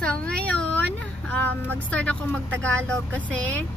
So, ngayon, um, mag-start ako mag-Tagalog kasi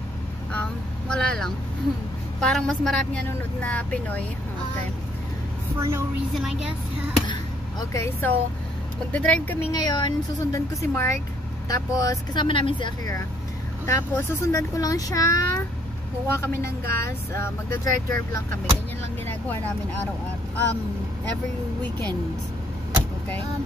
um, wala lang. Parang mas marami nanonood na Pinoy. Okay. For no reason, I guess. Okay, so, magdadrive kami ngayon. Susundan ko si Mark. Tapos, kasama namin si Akira. Tapos, susundan ko lang siya. Kuha kami ng gas. Uh, magdadrive-drive lang kami. Ganyan lang ginagawa namin araw-araw. Um, every weekend. Okay? um,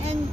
and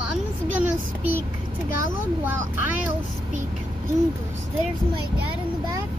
mom's gonna speak Tagalog while I'll speak English. There's my dad in the back.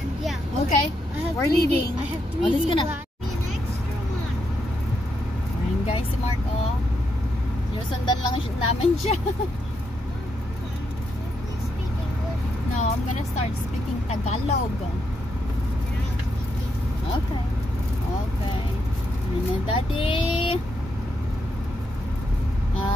And yeah. Okay. I have We're leaving. I have Oh, 3D this gonna-. Be an extra one. Ayan guys, si Mark, oh. Sinusundan lang namin siya. Please speak English. no, I'm gonna start speaking Tagalog. And I'll speak English. Okay. Okay. Daddy.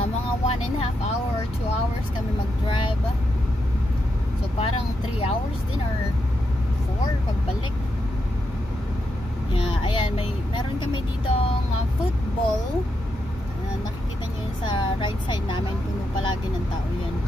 Ah, mga one and a half hour or two hours kami mag-drive. So, parang three hours din or four pagbalik. Yeah, ayan, may meron kami dito uh, football. Ah, nakikita niyo yun sa right side namin, puno palagi ng tao yan.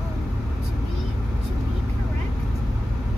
To be to be correct,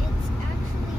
it's actually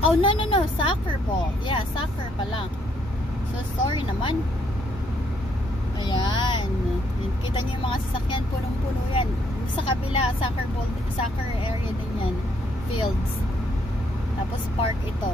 Oh, no, no, no. Soccer ball. Yeah, soccer pala. So, sorry naman. Ayan. Kita niyo yung mga sasakyan, punong-puno yan. Sa kabila, soccer ball, soccer area din yan. Fields. Tapos park ito.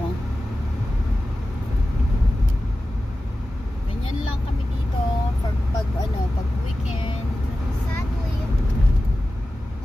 Ganyan lang kami dito pag, pag ano, pag weekend. sadly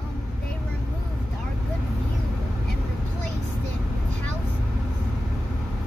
um they removed our good view and replaced it with houses.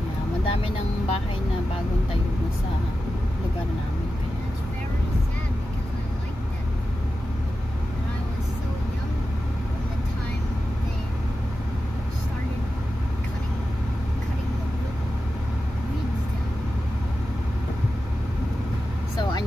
Yeah, madami ng bahay na bagong tayo sa lugar namin. Kaya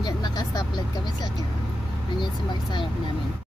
nandiyan, naka-stoplight kami sa akin. Nandiyan si Mark Sarok namin.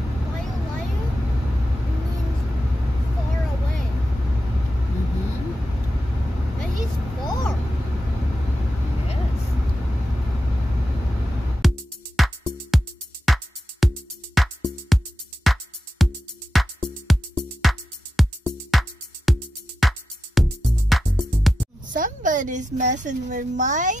Somebody's messing with my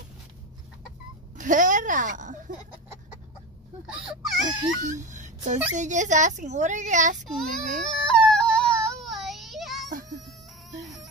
pera. so CJ's asking, what are you asking, baby? Oh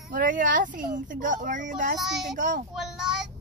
What are you asking to go? Where are you asking to go? Wala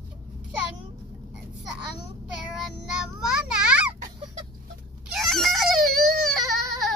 siyang saang pera naman, ah!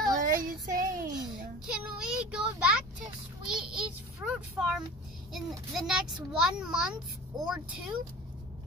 What are you saying? Can we go back to Sweet Eats Fruit Farm in the next one month or two?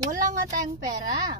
Wala nga tayong pera.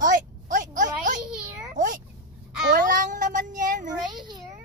Oy! Oy! Oy! right Oy! here. Oy! Ow. Walang laman yan. Right here.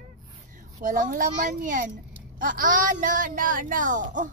Walang Open. laman yan. Ah, ah, no, no, no. Oh,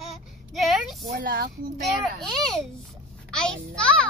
Uh, there's wala akong there pera. is. I Wala. saw.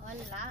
Wala.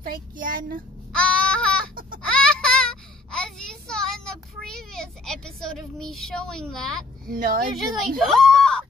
Fake yan. Uh, as you saw in the previous episode of me showing that, No. you're just like, oh.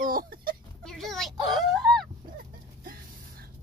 you're just like,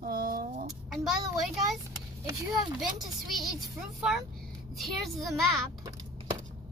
oh. And by the way, guys, if you have been to Sweet Eats Fruit Farm, here's the map.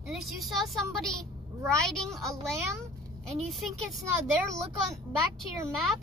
And if you saw somebody riding a lamb and you think it's not there, look on back to your map.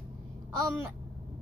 Um,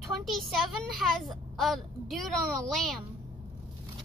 27 has a dude on a lamb.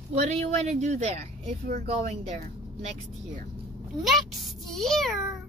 What do you want to do there if we're going there next year? Next year?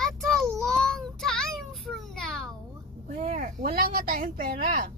That's a long time from now. Where? Wala nga tayong pera.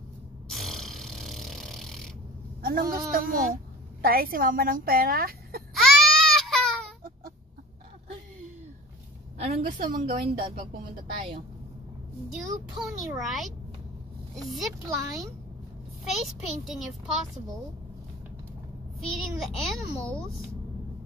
Anong gusto mo? Tayo si mama ng pera? Ah! Anong gusto mong gawin doon pag pumunta tayo? Do pony ride, zip line, face painting if possible, feeding the animals,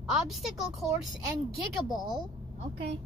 obstacle course, and gigaball. Okay.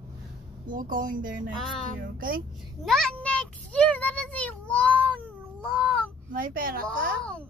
We're going there next Um, year, okay? Not next year. That is a long, long, May pera ka? long.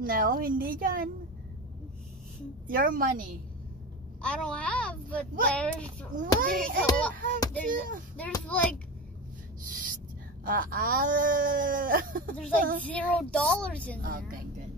No, hindi yan. Your money. I don't have, but What? there's Why? there's I a don't lot. have There's to. there's like ah. there's like zero dollars in there. Okay, good.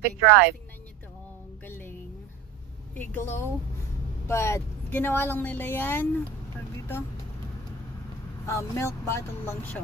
Big drive. guys, Tingnan nyo to. Oh, galing. Igloo. But, ginawa lang nila yan. Dito. Um, milk bottle lang siya.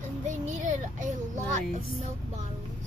And they needed a lot Nice. of milk bottles.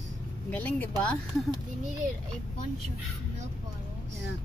Galing, di ba? They needed a bunch of milk bottles. yeah.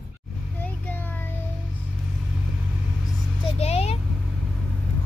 Hey guys. Today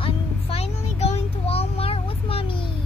I'm finally going to Walmart with mommy.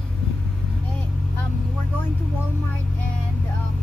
Eh, um, we're going to Walmart and um,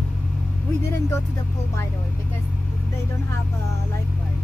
we didn't go to the pool by the way because they don't have a lifeguard.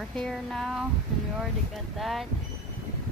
We're here now and we already got that.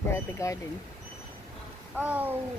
We're at the garden. Oh,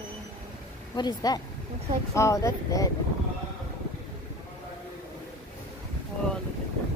What is that? looks like Oh, that's dead. Oh, look at that.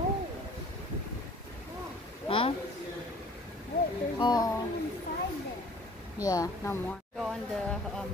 Oh. Huh? Oh. nothing inside there. Yeah, no more. Go in the um,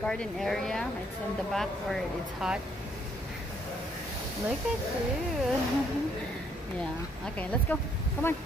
garden area. It's in the back where it's hot. Look at you. yeah. Okay, let's go. Come on.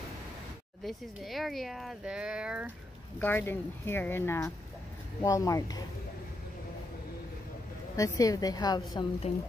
This is the area. Their garden here in uh, Walmart. Let's see if they have something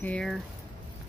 here.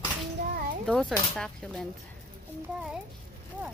And guys, Those are succulent. and guys, look.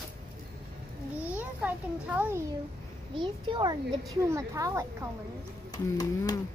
These, I can tell you, these two are the two metallic colors. Mm.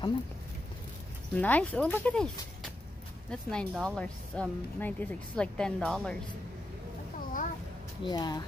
Come on. Nice. Oh, look at this. That's nine dollars. Um, ninety-six. Like ten dollars. That's a lot. Yeah,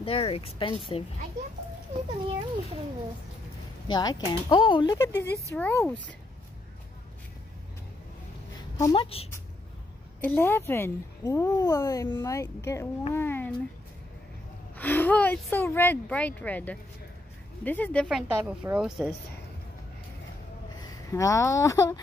they're expensive. I can't believe you can hear me through this. Yeah, I can. Oh, look at this. It's rose. How much? Eleven. Ooh, I might get one. Oh, it's so red, bright red. This is different type of roses. Oh.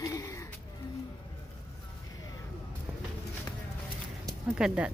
Look at that.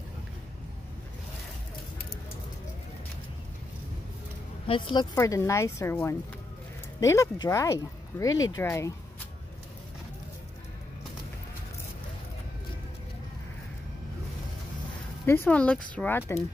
Let's look for the nicer one. They look dry, really dry. This one looks rotten.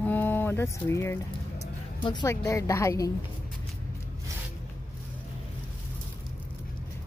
Oh, that's weird. Looks like they're dying.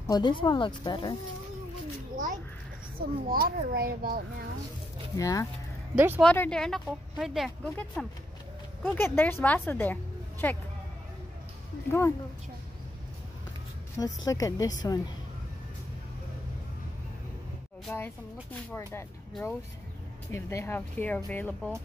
Oh, this one looks better. I really would like some water right about now. Yeah. There's water there, Nako. Oh, right there. Go get some. Go get, there's vaso there. Check. Go on. Go check. Let's look at this one. So guys, I'm looking for that rose. If they have here available.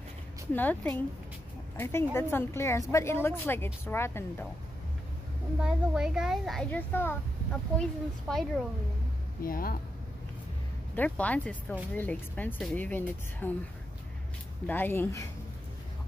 Nothing. I think that's oh. on clearance. But it looks like it's rotten though. And by the way, guys, I just saw a poison spider over there. Yeah. Their plants is still really expensive. Even it's um dying.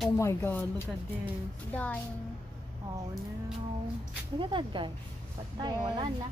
Oh my god, look at this. Dying. Oh no. Look at that guy. Patay, Dead. wala na.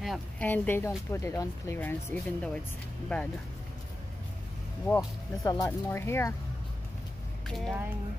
Yeah, and they don't put it on clearance even though it's bad. Whoa, there's a lot more here. Dying.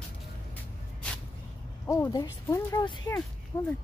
Oh, there's one rose here. Hold on.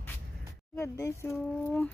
Look at this. Oh,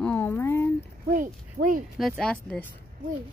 oh man. Wait, wait, Let's ask this. wait.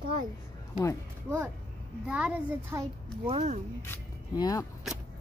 Guys, What? look. That is a type worm Yep.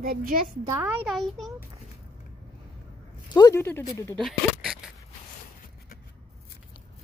that just died, I think. Oh, do, do, do, do, do, do, do.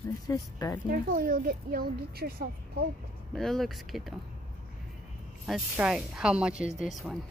This is bad. Careful, you'll get you'll get yourself poked. But it looks cute though. Let's try. How much is this one?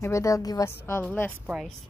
Maybe they'll give us a less price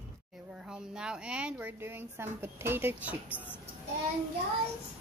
now and we're doing some potato chips. And guys,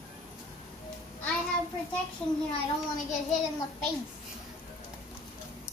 I have protection here. I don't want to get hit in the face.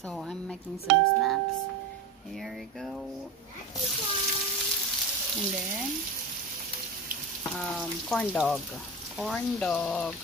So I'm making some snacks. Here we go. And then, um, corn dog. Corn dog.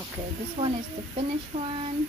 Okay, this one is the finished one.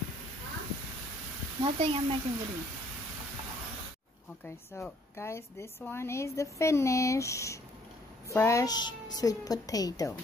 Nothing, I'm making video. Okay, so guys, this one is the finish. Fresh sweet potato.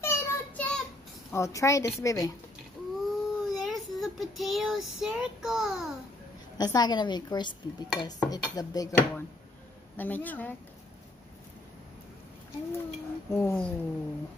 Potato chips. Oh, try this, baby. Ooh, there's the potato circle. That's not gonna be crispy because it's the bigger one. Let me No. check. Ooh.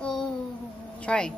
Oh. Try.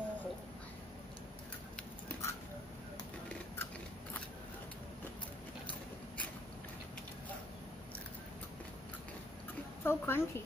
So crunchy.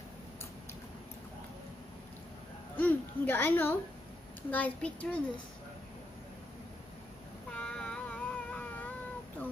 Mm, yeah, I know. Guys, peek through this.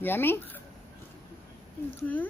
Yummy? Mm-hmm.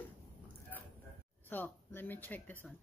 So, let me check this one.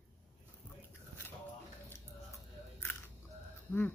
Mmm.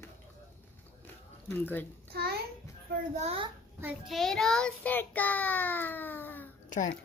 Mm, good. Time for the potato circle. Try it.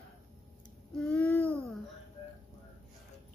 Mmm.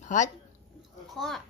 Hot? Hot.